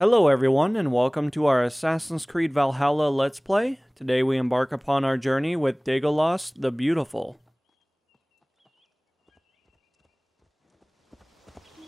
Hello, everyone, and welcome to our Assassin's Creed Valhalla Let's Play. Today we embark upon our journey with Degolas the Beautiful.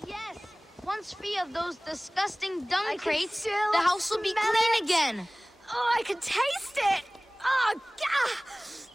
Yes! Once free of those disgusting dung I crates, the house will be clean it. again. Oh, I can taste it! Oh, gah!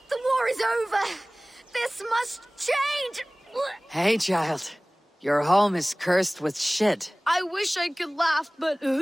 The war is over! This must change! Hey, child. Your home is cursed with shit. I wish I could laugh, but uh,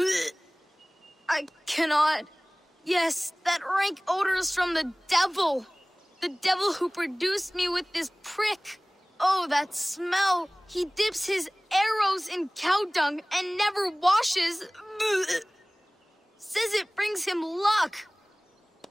I cannot. Yes, that rank odor is from the devil. The devil who produced me with this prick. Oh, that smell. He dips his arrows in cow dung and never washes. Says it brings him luck.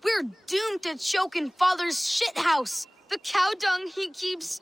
We're doomed to choke in father's shithouse. The cow dung he keeps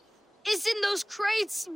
is in those crates.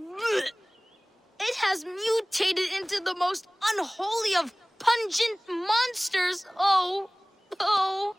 It has mutated into the most unholy of pungent monsters. Oh, oh.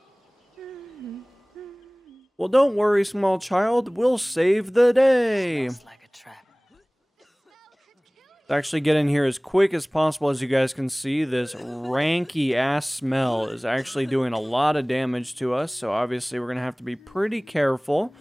Well, don't worry, small child, we'll save the day. Like a trap. Actually get in here as quick as possible. As you guys can see, this ranky ass smell is actually doing a lot of damage to us, so obviously we're going to have to be pretty careful.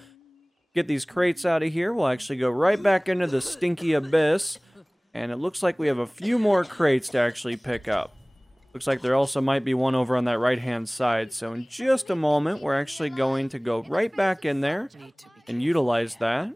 Get these crates out of here. We'll actually go right back into the stinky abyss. And it looks like we have a few more crates to actually pick up. Looks like there also might be one over on that right hand side. So in just a moment, we're actually going to go right back in there and utilize that.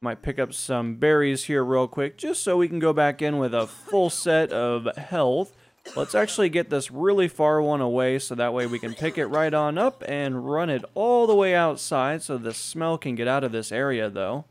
Might pick up some berries here real quick just so we can go back in with a full set of health. Let's actually get this really far one away so that way we can pick it right on up and run it all the way outside so the smell can get out of this area though.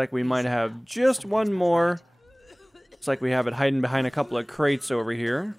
Like we might have just one more. It's like we have it hiding behind a couple of crates over here.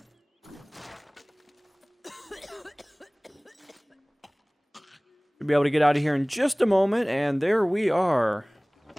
We'll be able to get out of here in just a moment, and there we are.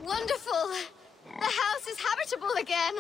Wonderful! The house is habitable again!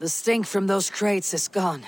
The stink from those crates is gone.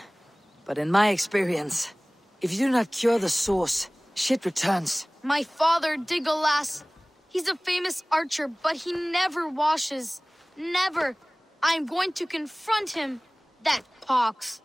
But in my experience, if you do not cure the source, shit returns. My father, Degolas. He's a famous archer, but he never washes. Never. I'm going to confront him. That pox.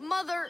Mother,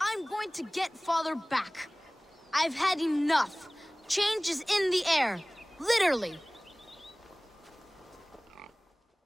I'm going to get father back. I've had enough. Change is in the air. Literally.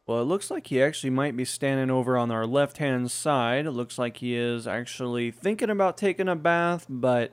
Well, it looks like he actually might be standing over on our left hand side. It looks like he is actually thinking about taking a bath, but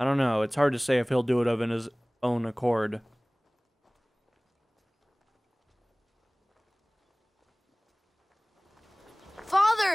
I don't know. It's hard to say if he'll do it of in his own accord.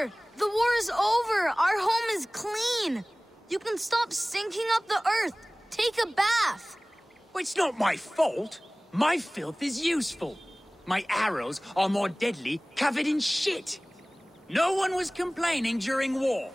Father, the war is over. Our home is clean. You can stop sinking up the earth. Take a bath. Well, it's not my fault. My filth is useful. My arrows are more deadly, covered in shit. No one was complaining during war.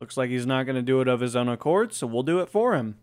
Looks like he's not going to do it of his own accord, so we'll do it for him.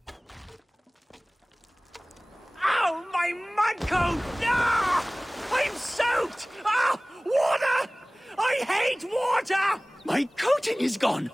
Coating is gone.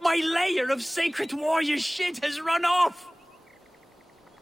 My layer of sacred warrior shit has run off.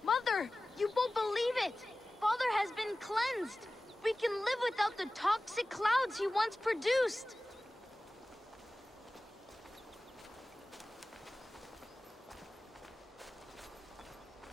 Mother, you won't believe it. Father has been cleansed. We can live without the toxic clouds he once produced.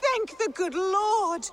Thank the good Lord!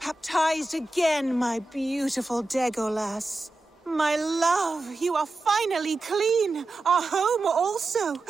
Baptized again, my beautiful Degolas. My love, you are finally clean. Our home also.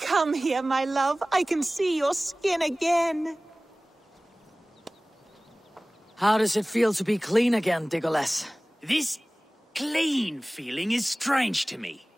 Come here, my love. I can see your skin again. How does it feel to be clean again, Degolas? This clean feeling is strange to me.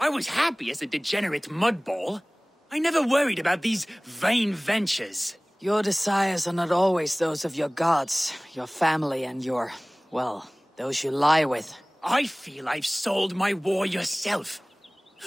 I was happy as a degenerate mudball. I never worried about these vain ventures. Your desires are not always those of your gods, your family, and your, well, those you lie with. I feel I've sold my warrior self.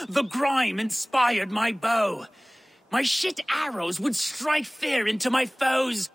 The grime inspired my bow. My shit arrows would strike fear into my foes'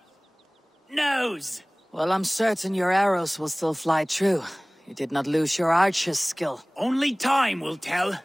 nose. Well, I'm certain your arrows will still fly true. You did not lose your archer's skill. Only time will tell.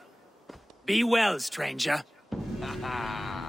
Be well, stranger.